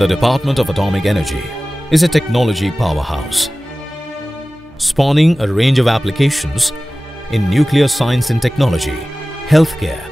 The Department of Atomic Energy is a technology powerhouse, spawning a range of applications in nuclear science and technology, healthcare,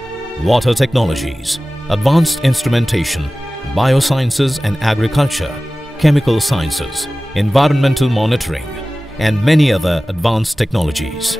water technologies, advanced instrumentation, biosciences and agriculture, chemical sciences, environmental monitoring, and many other advanced technologies.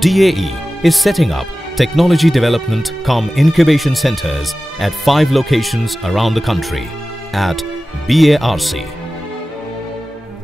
DAE is setting up technology development cum incubation centers at five locations around the country at BARC,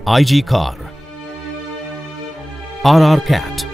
IGCAR, RR CAT,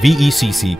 VECC,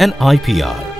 and IPR.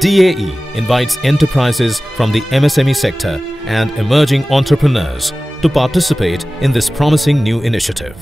DAE invites enterprises from the MSME sector and emerging entrepreneurs to participate in this promising new initiative.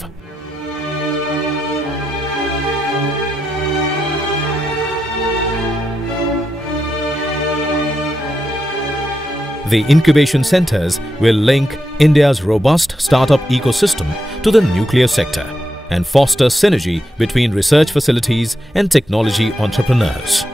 The incubation centers will link India's robust startup ecosystem to the nuclear sector and foster synergy between research facilities and technology entrepreneurs.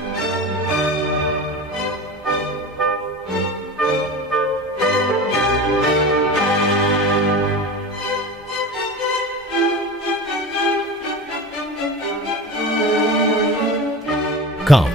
Come,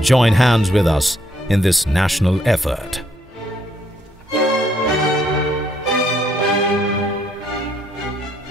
join hands with us in this national effort.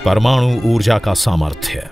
परमाणु ऊर्जा का सामर्थ्य।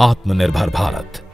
आत्मनिर्भर भारत।